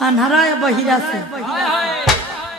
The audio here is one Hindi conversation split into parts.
अनहरा या बहिरा से।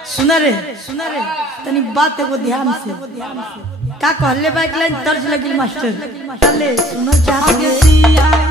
सुन रे सुन रे, तनी बात एगो ध्यान से। का कहले बा एक लाइन तर्ज लगिल मास्टर। चले, सुनो चाहत।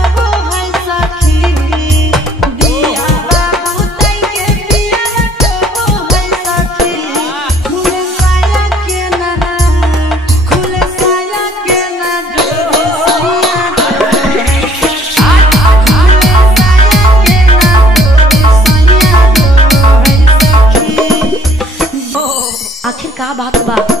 का बात बा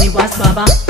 निवास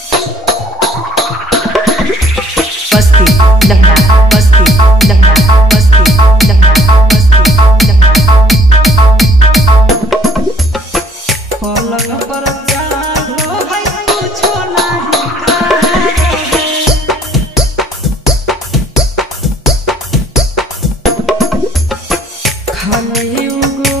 go.